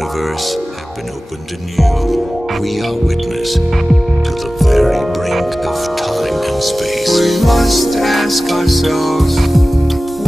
universe have been opened anew. We are witness to the very brink of time and space. We must ask ourselves,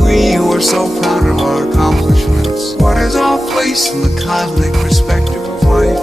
we who are so proud of our accomplishments, what is our place in the cosmic perspective of life?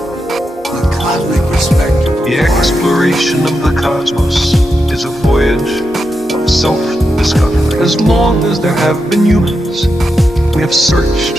The cosmic perspective of The life. exploration of the cosmos is a voyage of self discovery. As long as there have been humans, we have searched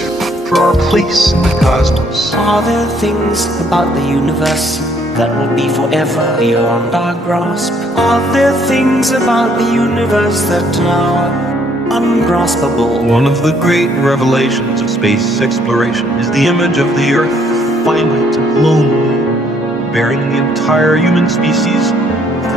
for our place in the cosmos. Are there things about the universe that will be forever beyond our grasp? Are there things about the universe that are ungraspable? One of the great revelations of space exploration is the image of the Earth, finite and lonely, bearing the entire human species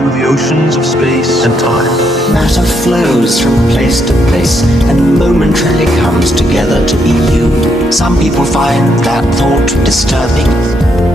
through the oceans of space and time. Matter flows from place to place and momentarily comes together to be you. Some people find that thought disturbing.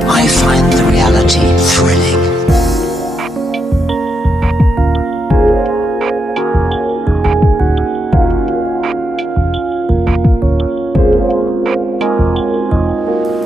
I find the reality thrilling.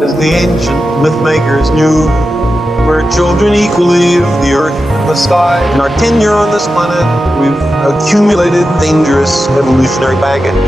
As the ancient myth makers knew, we're children equally of the earth and the sky. In our tenure on this planet, we've accumulated dangerous evolutionary baggage.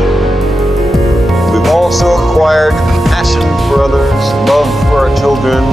We've also acquired passion for others, love for our children,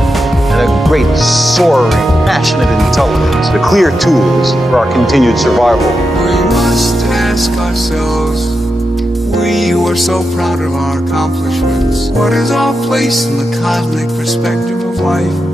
and a great, soaring, passionate intelligence, the clear tools for our continued survival. We must ask ourselves, we who are so proud of our accomplishments, what is our place in the cosmic perspective of life?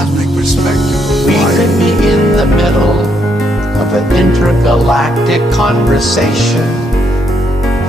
The cosmic perspective of We life. could be in the middle of an intergalactic conversation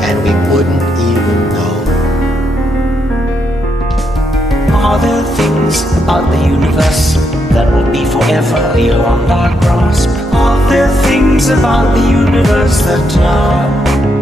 and we wouldn't even know. Are there things about the universe that will be forever beyond our grasp? Are there things about the universe that are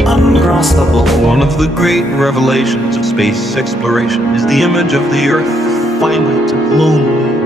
ungraspable? One of the great revelations of space exploration is the image of the Earth, finite and lonely,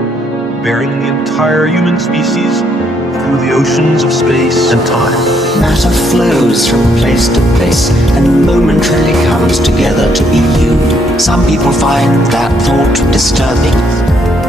bearing the entire human species through the oceans of space and time. Matter flows from place to place and momentarily comes together to be you. Some people find that thought disturbing.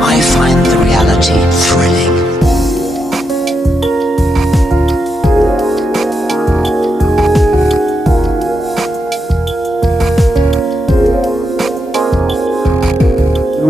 I find the reality thrilling.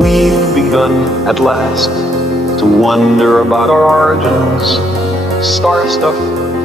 We've begun at last to wonder about our origins. Star stuff,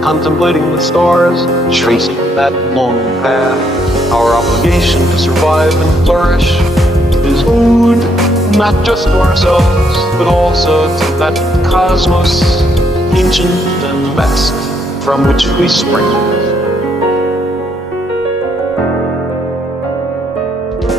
contemplating the stars, tracing that long path. Our obligation to survive and flourish is owed not just to ourselves, but also to that cosmos, ancient and vast, from which we spring.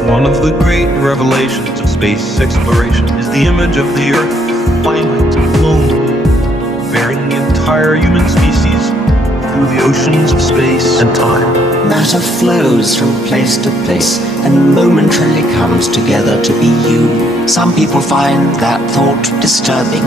One of the great revelations of space exploration is the image of the Earth, finite and lonely, bearing the entire human species through the oceans of space and time. Matter flows from place to place and momentarily comes together to be you. Some people find that thought disturbing.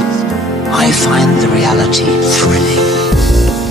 I find the reality thrilling.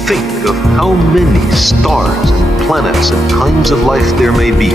Think of how many stars and planets and kinds of life there may be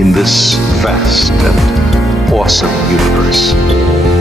in this vast and awesome universe.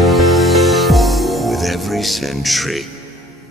Century,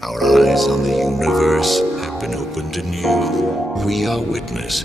our eyes on the universe have been opened anew. We are witness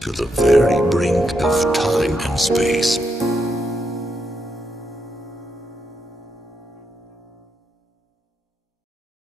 to the very brink of time and space.